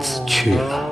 子去了，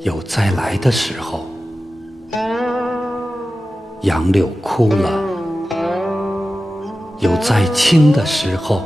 有再来的时候；杨柳枯了，有再青的时候；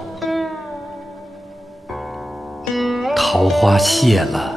桃花谢了，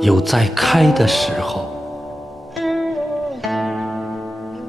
有再开的时候。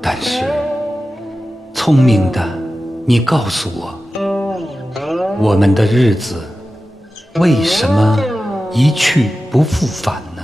但是，聪明的你告诉我，我们的日子。为什么一去不复返呢？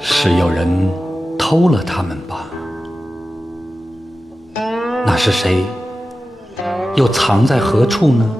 是有人偷了他们吧？那是谁？又藏在何处呢？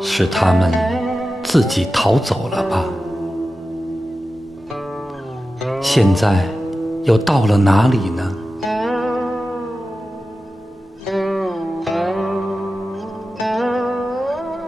是他们自己逃走了吧？现在又到了哪里呢？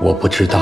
我不知道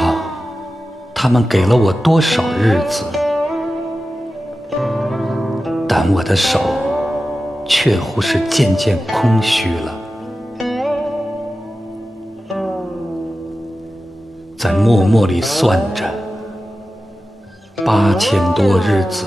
他们给了我多少日子，但我的手却乎是渐渐空虚了。在默默里算着，八千多日子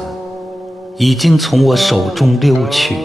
已经从我手中溜去，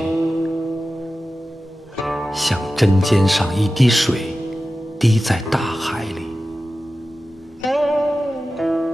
像针尖上一滴水，滴在大海。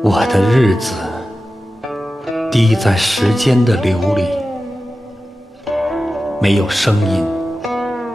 我的日子滴在时间的流里，没有声音，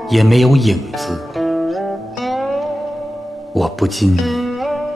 也没有影子。我不禁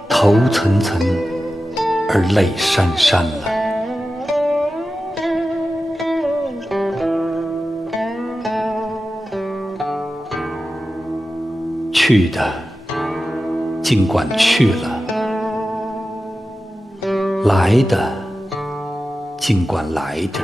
头涔涔而泪潸潸了。去的，尽管去了。来的，尽管来着；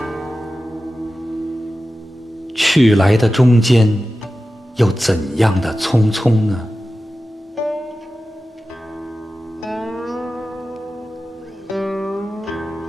去来的中间，又怎样的匆匆呢？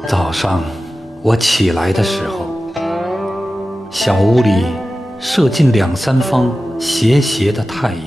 早上我起来的时候，小屋里射进两三方斜斜的太阳。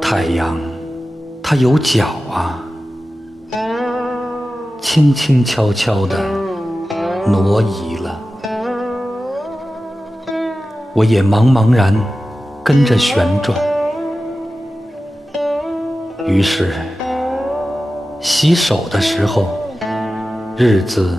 太阳，它有脚啊！轻轻悄悄地挪移了，我也茫茫然跟着旋转。于是，洗手的时候，日子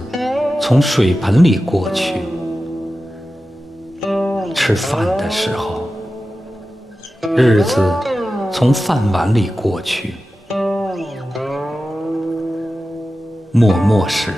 从水盆里过去；吃饭的时候，日子从饭碗里过去。默默时，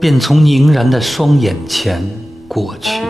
便从凝然的双眼前过去。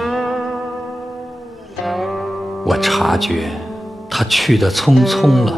我察觉他去的匆匆了，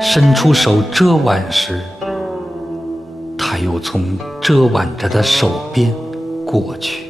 伸出手遮挽时，他又从遮挽着的手边过去。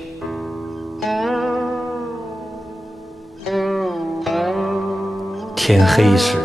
天黑时，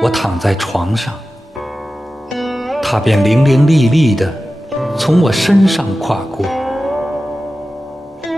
我躺在床上。他便伶伶俐俐地从我身上跨过，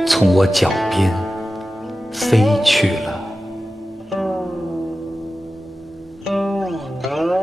从我脚边飞去了。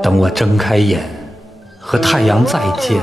等我睁开眼和太阳再见，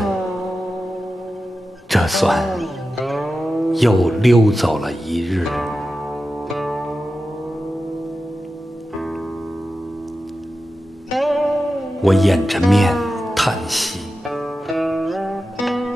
这算又溜走了一日。我掩着面叹息。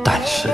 但是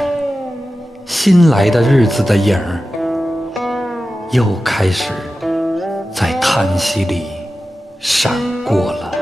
新来的日子的影儿，又开始在叹息里闪过了。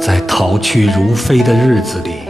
在逃去如飞的日子里，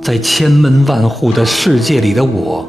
在千门万户的世界里的我，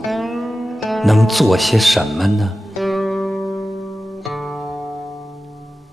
能做些什么呢？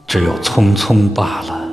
只有匆匆罢了。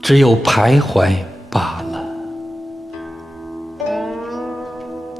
只有徘徊罢了，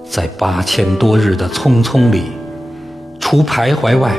在八千多日的匆匆里，除徘徊外，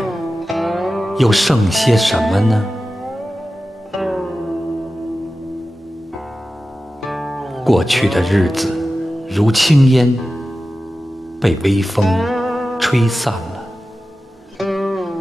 又剩些什么呢？过去的日子如轻烟，被微风吹散了；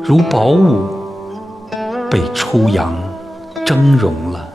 如薄雾，被初阳蒸融了。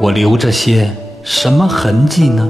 我留着些什么痕迹呢？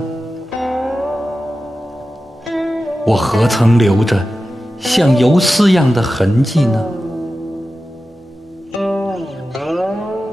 我何曾留着像游丝样的痕迹呢？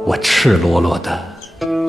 我赤裸裸的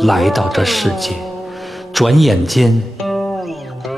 来到这世界，转眼间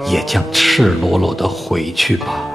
也将赤裸裸的回去吧。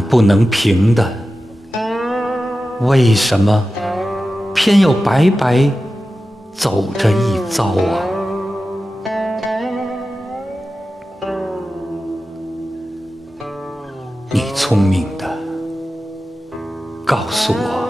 不能平的，为什么偏要白白走这一遭啊？你聪明的，告诉我。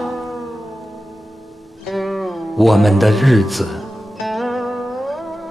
我们的日子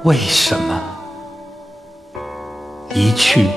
为什么一去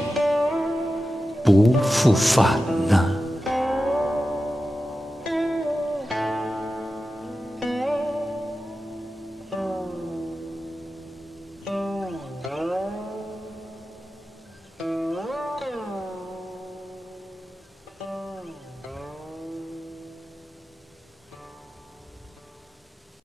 不复返？